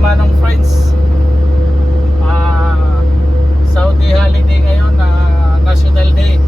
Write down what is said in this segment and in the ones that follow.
Manong Friends. Ah, Saudi holiday ngayon na National Day.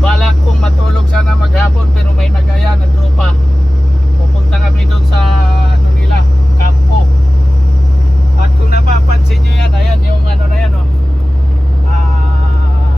Balak kong matulog sana maghapon pero may nagaya ng grupa. Pupunta kami doon sa ano nila, kampo. At kung napapansin nyo yan, ayan yung ano na yan oh. Ah,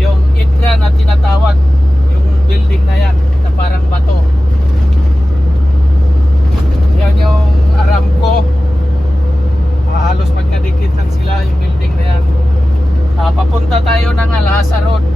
yung ITRA na tinatawag, yung building na yan na parang bato. Yan yung Aramco. Ah, halos magkadikit lang sila yung building na yan. Ah, papunta tayo ng Alhasa Road.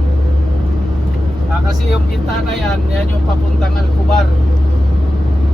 Ah, kasi yung bintana yan, yan yung papuntang Alcubar.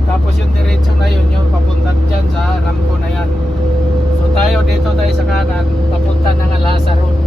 Tapos yung diretso na yun, yung papunta dyan sa Aramco na yan. So tayo dito tayo sa kanan, papunta ng Alhasa Road.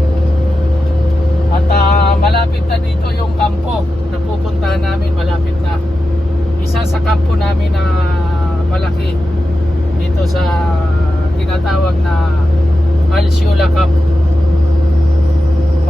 At ah, malapit na dito yung kampo na pupuntahan namin, malapit na. Isa sa kampo namin na malaki dito sa tinatawag na Alciula Camp.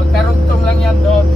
Magkarugtong lang yan doon.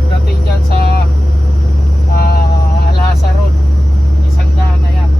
Pagdating dyan sa ah, Alhasa Road, isang daan na yan.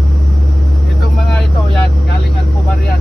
Itong mga ito yan, galing Alpubar yan.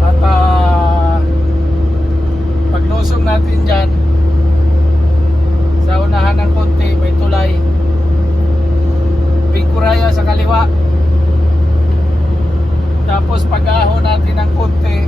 At ah, paglusong natin dyan, sa unahan ng konti, may tulay. Bingkuraya sa kaliwa. Tapos pag-aho natin ng konti,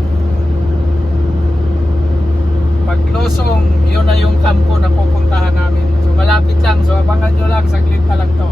paglusong, yun na yung kampo na pupuntahan namin. So malapit lang, so abangan nyo lang, saglit na lang to.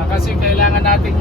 Ah, kasi kailangan nating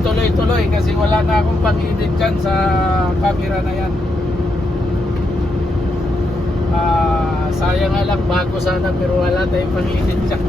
ituloy-tuloy kasi wala na akong pang-edit dyan sa camera na yan. Ah, sayang nga bago sana pero wala tayong pang-edit dyan.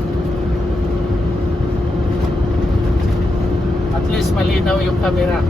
At least malinaw yung camera.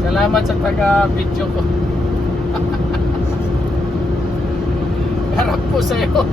Salamat sa taga-video ko. Harap po sa'yo.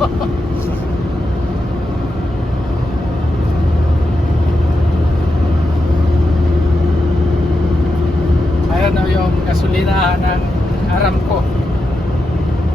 Ayan o yung gasolinahan ng Aramco.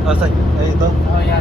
Asa? Ay, ito. O yan.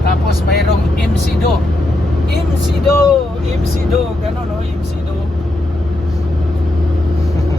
Tapos mayroong MC-Do. MC-Do! MC-Do! Ganon o, MC-Do.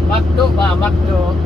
Macdo ba? Macdo.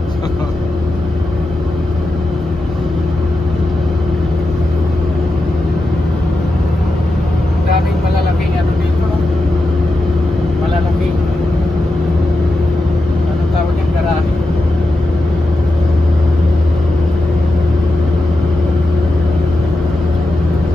Daming malalaking ano dito. no? Malalaking ano tawag yung garahe.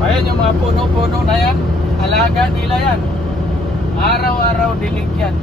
Ayan yung mga puno-puno na yan. Alaga nila yan. Araw-araw dilig yan.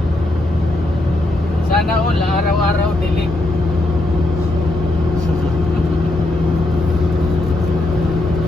Sana all, araw-araw dilig.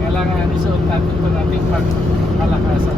Kailangan isuot natin po natin pagkalakasan.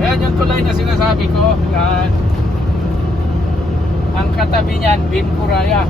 Ayan yung tulay na sinasabi ko. Yan. Ang katabi niyan, Binkuraya.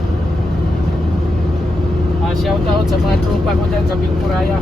Ah, shout out sa mga tropa ko dyan sa Binkuraya.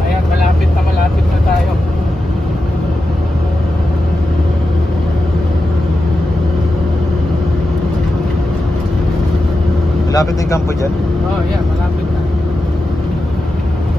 Ayan, malapit na malapit na tayo. Malapit na yung kampo dyan. Oh, yeah, malapit na.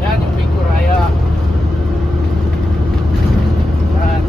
Yan yung Binkuraya. Yan.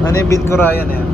Ano yung ko Ryan eh?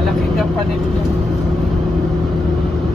Malaking company dito.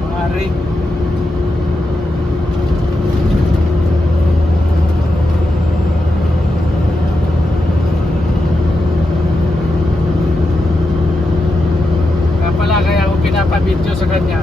Mga rig. Kaya pala kaya ako pinapabidyo sa kanya.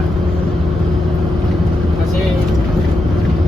Kasi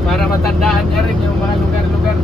para matandaan niya rin yung mga lugar-lugar.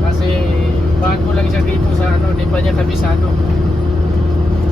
Kasi bago lang siya dito sa ano, di pa niya kabisado.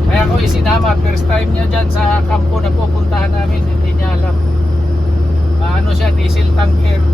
Kaya ako isinama, first time niya dyan sa kampo na pupuntahan namin, hindi niya alam. Ano siya, diesel tanker.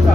baka.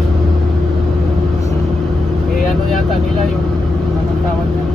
Eh ano yata nila yung anong tawag niya?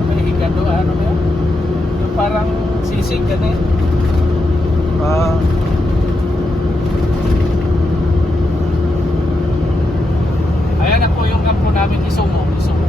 Ano May higado ah, ano ba? Yung parang sisig ganun. Ah. Uh, Ayan ako yung kampo namin isumo, oh, isumo.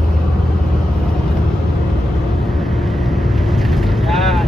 Yan.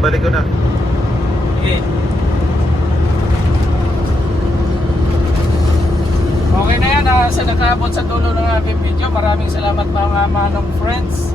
Balik ko na. Ah, sa nakaabot sa dulo ng aking video. Maraming salamat mga manong friends.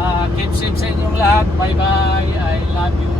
Ah, keep safe sa inyong lahat. Bye bye. I love you.